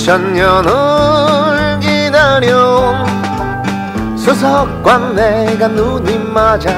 수천 년을 기다려. 수석과 내가 눈이 맞아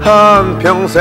한평생을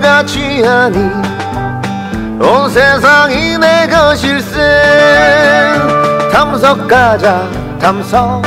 같이 하니 온 세상이 내 것일세 탐석 가자 탐석.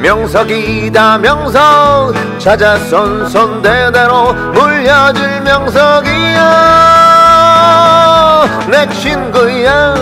명석이다 명석. 찾아 손손대대로 물려줄 명석이야 내 친구야.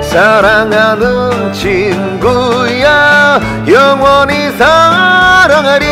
사랑하는 친구야. 영원히 사랑하리.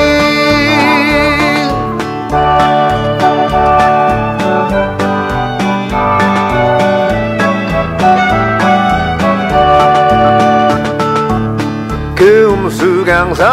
그 음수강산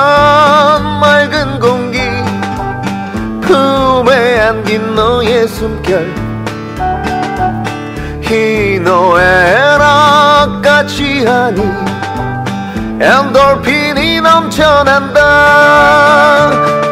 맑은 공기 품에 안긴 너의 숨결 희노애락 같이 하니 엔돌핀이 넘쳐난다.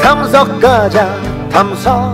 탐석 가자 탐석.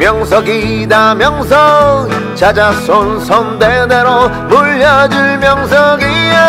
명석이다 명석. 찾아 손손대대로 물려줄 명석이야.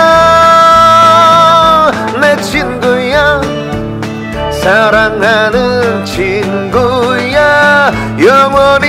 내 친구야. 사랑하는 친구야. 영원히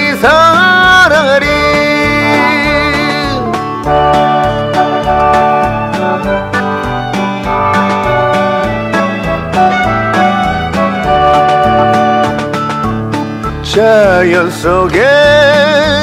자연 속에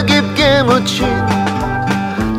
깊게 묻힌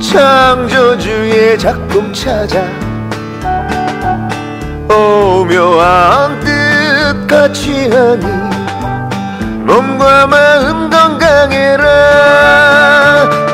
창조주의 작품 찾아 오묘한 뜻 같이 하니 몸과 마음 건강해라.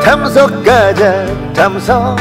탐석 가자 탐석.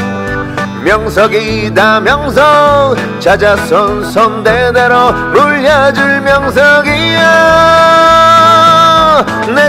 명석이다 명석. 찾아 손 손대대로 물려줄 명석이야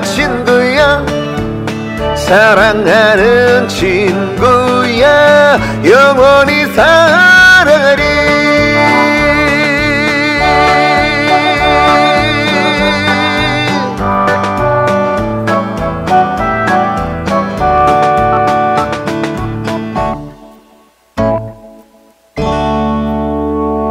내 친구야. 사랑하는 친구야. 영원히 사랑하리